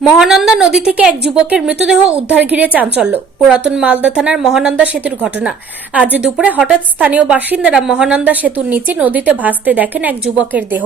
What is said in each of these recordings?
মহানন্দা নদী থেকে এক যুবকের মৃতদেহ উদ্ধার ঘিরে চাঞ্চল্য। পুরাতন মালদা থানার মহানন্দা সেতুর ঘটনা। আজ দুপুরে হঠাৎ স্থানীয় বাসিন্দারা মহানন্দা সেতুর নিচে নদীতে ভাসতে দেখেন এক যুবকের দেহ।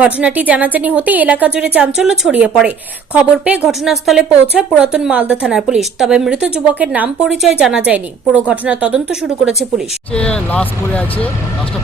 ঘটনাটি জানাজানি হতেই এলাকা জুড়ে চাঞ্চল্য ছড়িয়ে পড়ে। খবর পেয়ে ঘটনাস্থলে পৌঁছায় পুরাতন মালদা থানার পুলিশ। তবে মৃত যুবকের নাম পরিচয় জানা যায়নি। পুরো ঘটনার তদন্ত শুরু করেছে পুলিশ। লাশ পড়ে আছে লাশটা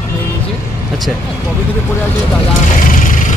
আচ্ছা। কবে থেকে পড়ে আছে তাই জানা নেই।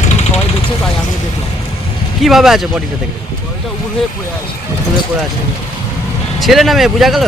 শুধু সবাই দেখছে তাই আমি দেখলাম। কীভাবে আছে বডিটা দেখে? এটা উড় পড়ে আছে। তুলে পড়ে আছে। ছেলে নামে বোঝা গেল?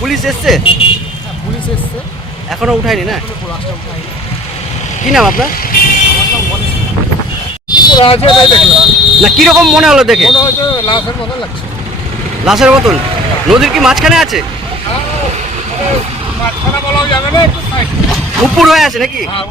পুলিশ এসছে? হ্যাঁ পুলিশ এসছে। এখনও উঠায়নি না? কি নাম আপনার? না কীরকম মনে হলো দেখে? লাশের মতো লাগছে। লাশের মতন? নদীর কি মাঝখানে আছে? সাইড উপর হয়ে আছে নাকি? হ্যাঁ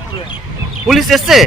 পুলিশ হ্যাঁ এসছে?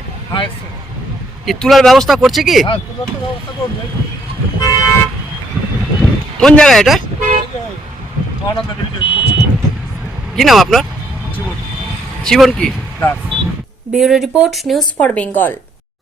কি তোলার ব্যবস্থা করছে কি? হ্যাঁ কোন জায়গায় এটা? কি নাম আপনার? জীবন। কি? Bureau report news for Bengal.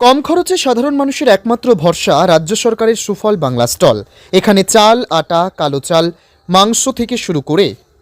কম খরচে সাধারণ মানুষের একমাত্র ভরসা রাজ্য সরকারের সুফল বাংলা স্টল। এখানে চাল আটা কালো চাল মাংস থেকে শুরু করে